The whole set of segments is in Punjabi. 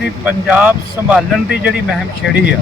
ਅਸੀਂ ਪੰਜਾਬ ਸੰਭਾਲਣ ਦੀ ਜਿਹੜੀ ਮੁਹਿੰਮ ਛੇੜੀ ਆ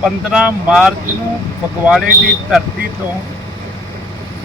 15 ਮਾਰਚ ਨੂੰ ਫਗਵਾੜੇ ਦੀ ਧਰਤੀ ਤੋਂ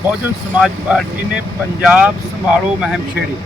ਬਹੁਜਨ ਸਮਾਜ ਪਾਰਟੀ ਨੇ ਪੰਜਾਬ ਸੰਭਾਲੋ ਮੁਹਿੰਮ ਛੇੜੀ।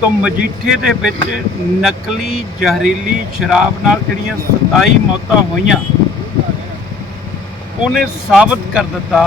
ਤੋਂ ਮਜੀਠੇ ਦੇ ਵਿੱਚ ਨਕਲੀ ਜ਼ਹਿਰੀਲੀ ਸ਼ਰਾਬ ਨਾਲ ਜਿਹੜੀਆਂ 27 ਮੌਤਾਂ ਹੋਈਆਂ, ਉਹਨੇ ਸਾਬਤ ਕਰ ਦਿੱਤਾ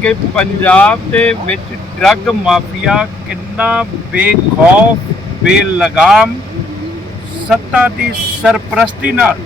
ਕਿ ਪੰਜਾਬ ਦੇ ਵਿੱਚ ਡਰੱਗ ਮਾਫੀਆ ਕਿੰਨਾ ਬੇਖੌਫ ਬੇਲਗਾਮ ਸੱਤਾ ਦੀ ਸਰਪ੍ਰਸਤੀ ਨਾਲ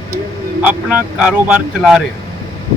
ਆਪਣਾ ਕਾਰੋਬਾਰ ਚਲਾ ਰਿਹਾ।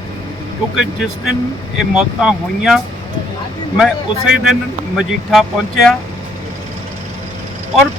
ਕਿਉਂਕਿ ਜਿਸ ਦਿਨ ਇਹ ਮੌਤਾਂ ਹੋਈਆਂ, ਮੈਂ ਉਸੇ ਦਿਨ ਮਜੀਠਾ ਪਹੁੰਚਿਆ ਔਰ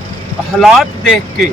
ਹਾਲਾਤ ਦੇਖ ਕੇ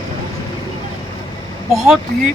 ਬਹੁਤ ਹੀ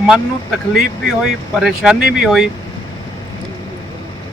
ਮਨ ਨੂੰ ਤਕਲੀਫ ਵੀ ਹੋਈ, ਪਰੇਸ਼ਾਨੀ ਵੀ ਹੋਈ।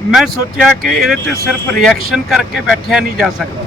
ਮੈਂ ਸੋਚਿਆ ਕਿ ਇਹਦੇ ਤੇ ਸਿਰਫ ਰਿਐਕਸ਼ਨ ਕਰਕੇ ਬੈਠਿਆ ਨਹੀਂ ਜਾ ਸਕਦਾ।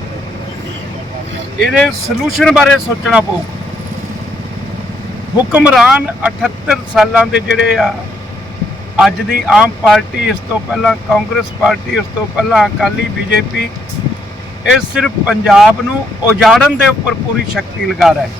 ਇਹਦੇ ਸੋਲੂਸ਼ਨ ਬਾਰੇ ਸੋਚਣਾ ਪਊ। ਹੁਕਮਰਾਨ 78 ਸਾਲਾਂ ਦੇ ਜਿਹੜੇ ਆ, ਅੱਜ ਦੀ ਆਮ ਪਾਰਟੀ, ਇਸ ਤੋਂ ਪਹਿਲਾਂ ਕਾਂਗਰਸ ਪਾਰਟੀ ਉਸ ਤੋਂ ਪਹਿਲਾਂ ਅਕਾਲੀ ਬੀਜੇਪੀ, ਇਹ ਸਿਰਫ ਪੰਜਾਬ ਨੂੰ ਉਜਾੜਨ ਦੇ ਉੱਪਰ ਪੂਰੀ ਸ਼ਕਤੀ ਲਗਾ ਰਿਹਾ ਹੈ।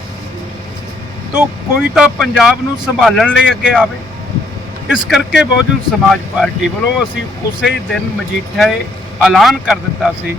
ਤੋ ਕੋਈ ਤਾਂ ਪੰਜਾਬ ਨੂੰ ਸੰਭਾਲਣ ਲਈ ਅੱਗੇ ਆਵੇ। ਇਸ ਕਰਕੇ ਬਹੁਜਨ ਸਮਾਜ ਪਾਰਟੀ ਵੱਲੋਂ ਅਸੀਂ ਉਸੇ ਦਿਨ ਮਜੀਠੇ ਐਲਾਨ ਕਰ ਦਿੱਤਾ ਸੀ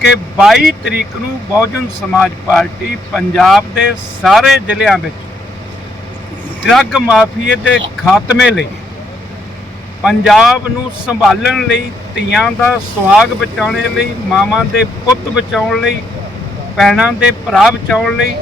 ਕਿ 22 ਤਰੀਕ ਨੂੰ ਬਹੁਜਨ ਸਮਾਜ ਪਾਰਟੀ ਪੰਜਾਬ ਦੇ ਸਾਰੇ ਜ਼ਿਲ੍ਹਿਆਂ ਵਿੱਚ ਡਰੱਗ ਮਾਫੀਏ ਦੇ ਖਾਤਮੇ ਲਈ ਪੰਜਾਬ ਨੂੰ ਸੰਭਾਲਣ ਲਈ, ਧੀਆਂ ਦਾ ਸੁਹਾਗ ਬਚਾਉਣ ਲਈ, ਮਾਵਾਂ ਦੇ ਪੁੱਤ ਬਚਾਉਣ ਲਈ, ਭੈਣਾਂ ਦੇ ਭਰਾ ਬਚਾਉਣ ਲਈ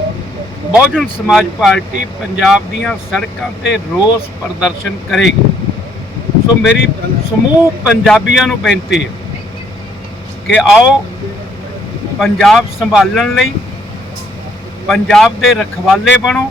ਬਹੁਜਨ ਸਮਾਜ ਪਾਰਟੀ ਪੰਜਾਬ ਦੀਆਂ ਸੜਕਾਂ ਤੇ ਰੋਸ ਪ੍ਰਦਰਸ਼ਨ ਕਰੇਗੀ। ਸੋ ਮੇਰੀ ਸਮੂਹ ਪੰਜਾਬੀਆਂ ਨੂੰ ਬੇਨਤੀ ਹੈ ਕਿ ਆਓ ਪੰਜਾਬ ਸੰਭਾਲਣ ਲਈ, ਪੰਜਾਬ ਦੇ ਰਖਵਾਲੇ ਬਣੋ,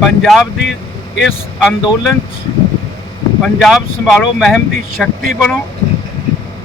ਪੰਜਾਬ ਦੀ ਇਸ ਅੰਦੋਲਨ 'ਚ ਪੰਜਾਬ ਸੰਭਾਲੋ, ਮਹਿਮ ਦੀ ਸ਼ਕਤੀ ਬਣੋ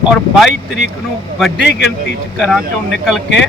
ਔਰ 22 ਤਰੀਕ ਨੂੰ ਵੱਡੀ ਗਿਣਤੀ 'ਚ ਘਰਾਂ 'ਚੋਂ ਨਿਕਲ ਕੇ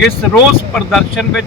ਇਸ ਰੋਸ ਪ੍ਰਦਰਸ਼ਨ ਵਿੱਚ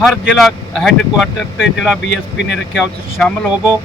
ਹਰ ਜ਼ਿਲ੍ਹਾ ਹੈੱਡਕੁਆਟਰ ਤੇ ਜਿਹੜਾ ਬੀਐਸਪੀ ਨੇ ਰੱਖਿਆ ਉਸ 'ਚ ਸ਼ਾਮਲ ਹੋਵੋ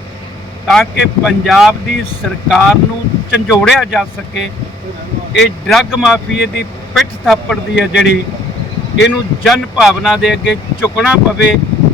ਤਾਂ ਕਿ ਪੰਜਾਬ ਦੀ ਸਰਕਾਰ ਨੂੰ ਝੰਜੋੜਿਆ ਜਾ ਸਕੇ ਇਹ ਡਰੱਗ ਮਾਫੀਏ ਦੀ ਪਿੱਠ ਥਾਪੜ ਦੀ ਹੈ ਜਿਹੜੀ ਇਹਨੂੰ ਜਨ ਭਾਵਨਾ ਦੇ ਅੱਗੇ ਝੁਕਣਾ ਪਵੇ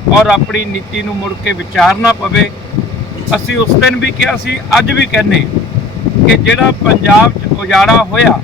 ਔਰ ਆਪਣੀ ਨੀਤੀ ਨੂੰ ਮੁੜ ਕੇ ਵਿਚਾਰਨਾ ਪਵੇ। ਅਸੀਂ ਉਸ ਦਿਨ ਵੀ ਕਿਹਾ ਸੀ, ਅੱਜ ਵੀ ਕਹਿੰਨੇ ਕਿ ਜਿਹੜਾ ਪੰਜਾਬ 'ਚ ਉਜਾੜਾ ਹੋਇਆ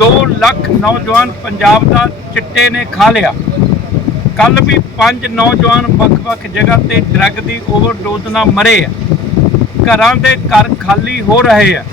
2 ਲੱਖ ਨੌਜਵਾਨ ਪੰਜਾਬ ਦਾ ਚਿੱਟੇ ਨੇ ਖਾ ਲਿਆ। ਕੱਲ ਵੀ ਪੰਜ ਨੌਜਵਾਨ ਵੱਖ-ਵੱਖ ਜਗ੍ਹਾ ਤੇ ਡਰੱਗ ਦੀ ਓਵਰਡੋਜ਼ ਨਾਲ ਮਰੇ ਆ। ਘਰਾਂ ਦੇ ਘਰ ਖਾਲੀ ਹੋ ਰਹੇ ਆ।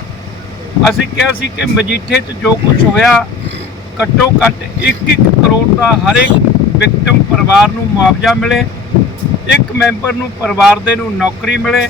ਅਸੀਂ ਕਿਹਾ ਸੀ ਕਿ ਮਜੀਠੇ 'ਚ ਜੋ ਕੁਝ ਹੋਇਆ, ਘੱਟੋ ਘੱਟ 1-1 ਕਰੋੜ ਦਾ ਹਰੇਕ ਵਿਕਟਮ ਪਰਿਵਾਰ ਨੂੰ ਮੁਆਵਜ਼ਾ ਮਿਲੇ, ਇੱਕ ਮੈਂਬਰ ਨੂੰ ਪਰਿਵਾਰ ਦੇ ਨੂੰ ਨੌਕਰੀ ਮਿਲੇ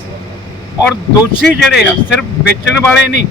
ਔਰ ਦੋਸ਼ੀ ਜਿਹੜੇ ਆ, ਸਿਰਫ ਵੇਚਣ ਵਾਲੇ ਨਹੀਂ,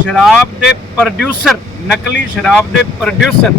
ਸ਼ਰਾਬ ਦੇ ਪ੍ਰੋਡਿਊਸਰ ਨਕਲੀ ਸ਼ਰਾਬ ਦੇ ਪ੍ਰੋਡਿਊਸਰ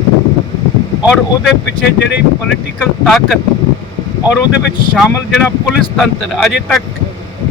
ਔਰ ਉਹਦੇ ਪਿੱਛੇ ਜਿਹੜੀ ਪੋਲੀਟੀਕਲ ਤਾਕਤ ਔਰ ਉਹਦੇ ਵਿੱਚ ਸ਼ਾਮਲ ਜਿਹੜਾ ਪੁਲਿਸ ਤੰਤਰ, ਅਜੇ ਤੱਕ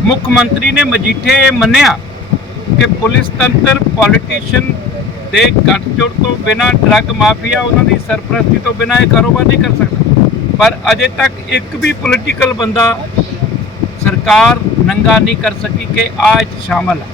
ਮੁੱਖ ਮੰਤਰੀ ਨੇ ਮਜੀਠੇ ਇਹ ਮੰਨਿਆ ਕਿ ਪੁਲਿਸ ਤੰਤਰ ਪੋਲੀਟੀਸ਼ੀਅਨ ਦੇ ਗੱਠਜੋੜ ਤੋਂ ਬਿਨਾ ਡਰੱਗ ਮਾਫੀਆ ਉਹਨਾਂ ਦੀ ਸਰਪ੍ਰਸਤੀ ਤੋਂ ਬਿਨਾ ਇਹ ਕਾਰੋਬਾਰ ਨਹੀਂ ਕਰ ਸਕਦਾ। ਪਰ ਅਜੇ ਤੱਕ ਇੱਕ ਵੀ ਪੋਲੀਟੀਕਲ ਬੰਦਾ ਸਰਕਾਰ ਨੰਗਾ ਨਹੀਂ ਕਰ ਸਕੀ ਕਿ ਆ ਇਹ ਸ਼ਾਮਲ ਹੈ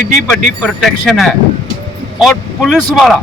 ਏਡੀ ਵੱਡੀ ਪ੍ਰੋਟੈਕਸ਼ਨ ਹੈ। ਔਰ ਪੁਲਿਸ ਵਾਲਾ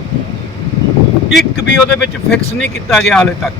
ਇੱਕ ਵੀ ਉਹਦੇ ਵਿੱਚ ਫਿਕਸ ਨਹੀਂ ਕੀਤਾ ਗਿਆ ਹਾਲੇ ਤੱਕ।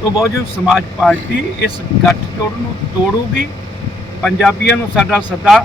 ਤੋਂ ਬਹੁਜਨ ਸਮਾਜ ਪਾਰਟੀ ਇਸ ਗੱਠਜੋੜ ਨੂੰ ਤੋੜੂਗੀ। ਪੰਜਾਬੀਆਂ ਨੂੰ ਸਾਡਾ ਸੱਦਾ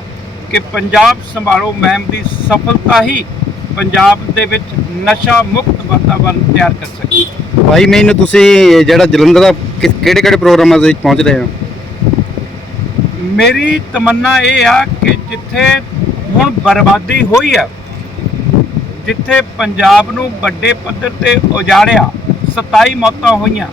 ਕਿ ਪੰਜਾਬ ਸੰਭਾਲੋ ਮੁਹਿੰਮ ਦੀ ਸਫਲਤਾ ਹੀ ਪੰਜਾਬ ਦੇ ਵਿੱਚ ਨਸ਼ਾ ਮੁਕਤ ਵਾਤਾਵਰਣ ਤਿਆਰ ਕਰ ਸਕੇ। ਭਾਈ ਮੈਨੂੰ ਤੁਸੀਂ ਜਿਹੜਾ ਜਲੰਧਰ ਦਾ ਕਿਹੜੇ ਕਿਹੜੇ ਪ੍ਰੋਗਰਾਮਾਂ ਦੇ ਵਿੱਚ ਪਹੁੰਚ ਰਹੇ ਹੋ? ਮੇਰੀ ਤਮੰਨਾ ਇਹ ਆ ਕਿ ਜਿੱਥੇ ਹੁਣ ਬਰਬਾਦੀ ਹੋਈ ਆ ਜਿੱਥੇ ਪੰਜਾਬ ਨੂੰ ਵੱਡੇ ਪੱਧਰ ਤੇ ਉਜਾੜਿਆ 27 ਮੌਤਾਂ ਹੋਈਆਂ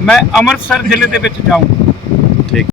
ਮੈਂ ਅੰਮ੍ਰਿਤਸਰ ਜ਼ਿਲ੍ਹੇ ਦੇ ਵਿੱਚ ਜਾਊਂ